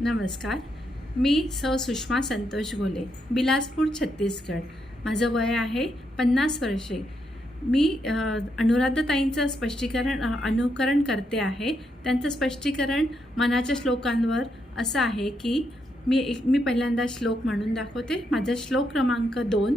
नमस्कार. मी सौ. सुषमा संतोष घोले बिलासपूर छत्तीसगड. माझं वय आहे पन्नास वर्षे. मी अनुराधताईंचं अनुराधाताईंचं स्पष्टीकरण अनुकरण करते आहे. त्यांचं स्पष्टीकरण मनाच्या श्लोकांवर असं आहे की मी एक मी पहिल्यांदा श्लोक म्हणून दाखवते. माझा श्लोक क्रमांक दोन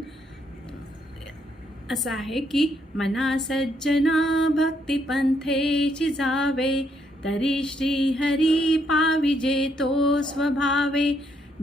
असं आहे की मना सज्जना भक्तिपंथेची जावे तरी श्रीहरी पाविजे तो स्वभावे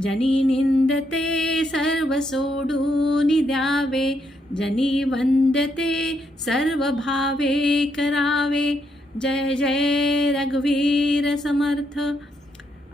जनी निंदते सर्व सोडून द्यावे जनी वंदते सर्व भावे करावे। जय जय रघुवीर समर्थ।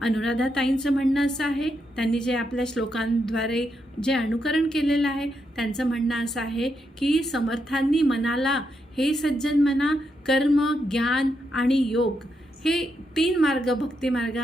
अनुराधाताईंचं म्हणणं असं आहे त्यांनी जे आपल्या श्लोकांद्वारे जे अनुकरण केलेलं आहे त्यांचं म्हणणं असं आहे की समर्थांनी मनाला हे सज्जन मना कर्म ज्ञान आणि योग हे तीन मार्ग भक्तिमार्ग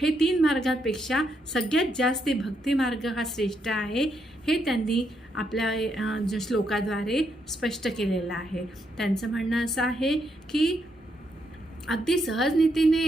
हे तीन मार्गांपेक्षा सगळ्यात जास्त भक्तिमार्ग हा श्रेष्ठ आहे हे त्यांनी आपल्या श्लोकाद्वारे स्पष्ट केलेलं आहे. त्यांचं म्हणणं असं आहे की अगदी सहजनीतीने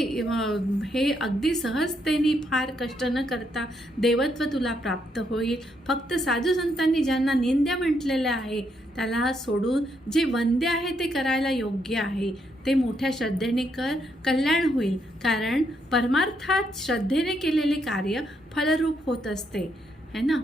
हे अगदी सहजतेने फार कष्ट न करता देवत्व तुला प्राप्त होईल. फक्त साधू संतांनी ज्यांना निंद्या म्हटलेल्या आहे त्याला सोडून जे वंद्य आहे ते करायला योग्य आहे. ते मोठ्या श्रद्धेने कर कल्याण होईल. कारण परमार्थात श्रद्धेने केलेले कार्य फलरूप होत असते. है ना?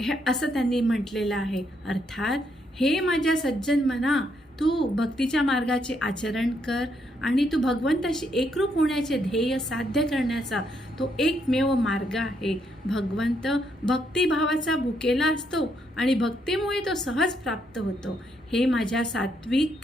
हे असं त्यांनी म्हटलेलं आहे. अर्थात हे माझ्या सज्जन मना तू भक्तीच्या मार्गाचे आचरण कर आणि तू भगवंताशी एकरूप होण्याचे ध्येय साध्य करण्याचा तो एकमेव मार्ग आहे. भगवंत भक्तिभावाचा भुकेला असतो आणि भक्तीमुळे तो सहज प्राप्त होतो. हे माझ्या सात्विक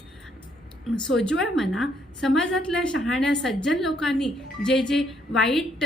सोज्वळ म्हणा समाजातल्या शहाण्या सज्जन लोकांनी जे जे वाईट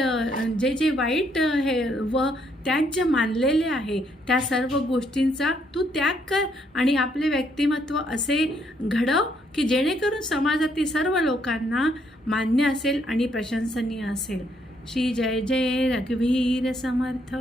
जे जे वाईट हे व त्याज्य मानलेले आहे त्या सर्व गोष्टींचा तू त्याग कर आणि आपले व्यक्तिमत्व असे घडव की जेणेकरून समाजातील सर्व लोकांना मान्य असेल आणि प्रशंसनीय असेल. श्री जय जय रघुवीर समर्थ.